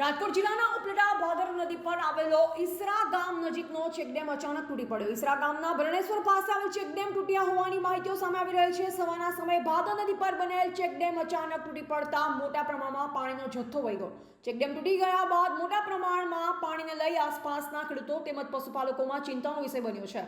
રાજકોટ જિલ્લાના ઉપલેટા ભાદર નદી પર આવેલો ઈસરા ગામ નજીકનો ચેકડેમ અચાનક તૂટી પડ્યો. ઈસરા ગામના ભરણેશ્વર પાસે આવેલ ચેકડેમ તૂટ્યા હોવાની માહિતીઓ સામે આવી રહી છે. સવારના સમયે ભાદર નદી પર બનેલ ચેકડેમ અચાનક તૂટી પડતા મોટા પ્રમાણમાં પાણીનો જથ્થો વહી ગયો. ચેકડેમ તૂટી ગયા બાદ મોટા પ્રમાણમાં પાણીને લઈ આસપાસના ખેડૂતો તેમજ પશુપાલકોમાં ચિંતાનો વિષય બન્યો છે.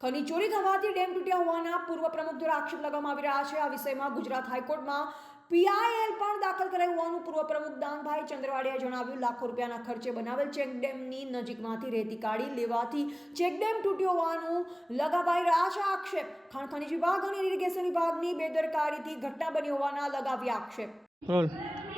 ખની ચોરી થવાથી ડેમ તૂટ્યા હોવાના પૂર્વ પ્રમુખ દ્વારા આક્ષેપ લગાવવામાં આવી રહ્યા છે. આ વિષયમાં ગુજરાત હાઈકોર્ટમાં પીઆઈએલ પણ દાખલ કરાયું હોવાનું પૂર્વ પ્રમુખ દાનભાઈ ચંદ્રવાડિયાએ જણાવ્યું. લાખો રૂપિયાના ખર્ચે બનાવેલ ચેકડેમની નજીકમાંથી રેતી કાઢી લેવાથી ચેકડેમ તૂટ્યો હોવાનું લગાભાઈ રાજા છે આક્ષેપ. ખાણ ખનીજ વિભાગ અને ઇરિગેશન વિભાગની બેદરકારીથી ઘટના બની હોવાના લગાવ્યા આક્ષેપ.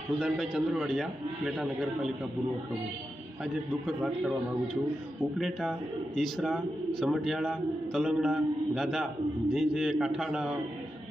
હું દાનભાઈ ચંદ્રવાડિયા પેટા નગરપાલિકા પૂર્વ પ્રમુખ. આજે એક દુઃખદ વાત કરવા માગું છું. ઉપલેટા ઈસરા સમઢિયાળા તલંગણા ગાધા જે જે કાંઠાના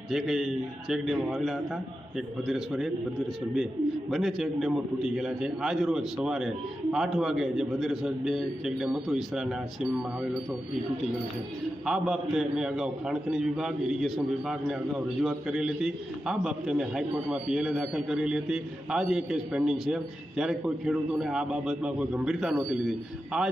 જે કંઈ ચેકડેમો આવેલા હતા, એક ભદ્રેશ્વર એક, ભદ્રેશ્વર બે, બંને ચેકડેમો તૂટી ગયેલા છે. આજ રોજ સવારે આઠ વાગે જે ભદ્રેશ્વર બે ચેકડેમ હતો, ઈસરાના સીમમાં આવેલો હતો, એ તૂટી ગયો છે. આ બાબતે મેં અગાઉ ખાણ ખનીજ વિભાગ ઇરિગેશન વિભાગને અગાઉ રજૂઆત કરેલી હતી. આ બાબતે મેં હાઈકોર્ટમાં પીએલએ દાખલ કરેલી હતી. આજ એ કેસ પેન્ડિંગ છે. ત્યારે કોઈ ખેડૂતોને આ બાબતમાં કોઈ ગંભીરતા નહોતી લીધી. આ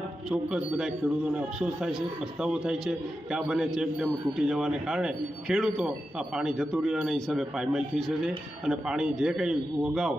ચોક્કસ બધા ખેડૂતોને અફસોસ થાય છે, પસ્તાવો થાય છે કે આ બંને ચેકડેમ તૂટી જવાને કારણે ખેડૂતો આ પાણી જતું રહ્યું અને હિસાબે પાયમેલ થઈ શકે. અને પાણી જે કંઈ અગાઉ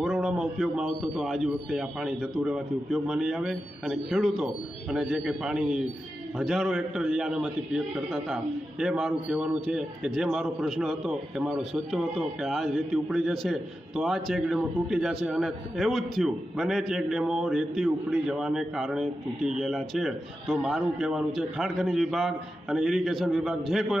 ઓરવણામાં ઉપયોગમાં આવતો હતો આજ વખતે આ પાણી જતું રહેવાથી ઉપયોગમાં નહીં આવે. અને ખેડૂતો અને જે કંઈ પાણી હજારો હેક્ટર જે આનામાંથી પિયત કરતા હતા. એ મારું કહેવાનું છે કે જે મારો પ્રશ્ન હતો, એ મારો સોચો હતો કે આ રેતી ઉપડી જશે, તો આ ચેકડેમો તૂટી જશે અને એવું જ થયું. બંને ચેકડેમો રેતી ઉપડી જવાને કારણે તૂટી ગયેલા છે. તો મારું કહેવાનું છે, ખાણ ખનિજ વિભાગ અને ઇરિગેશન વિભાગ જે કોઈ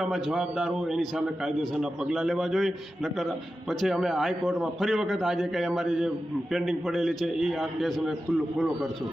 આમાં જવાબદાર હોય, એની સામે કાયદેસરના પગલાં લેવા જોઈએ. નકર પછી અમે હાઈકોર્ટમાં ફરી વખત આજે કંઈ અમારી જે પેન્ડિંગ પડેલી છે એ આ કેસ અમે ખુલ્લો ખુલ્લો કરશું.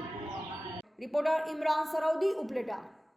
રિપોર્ટર ઇમરાન સરૌદી ઉપલેટા.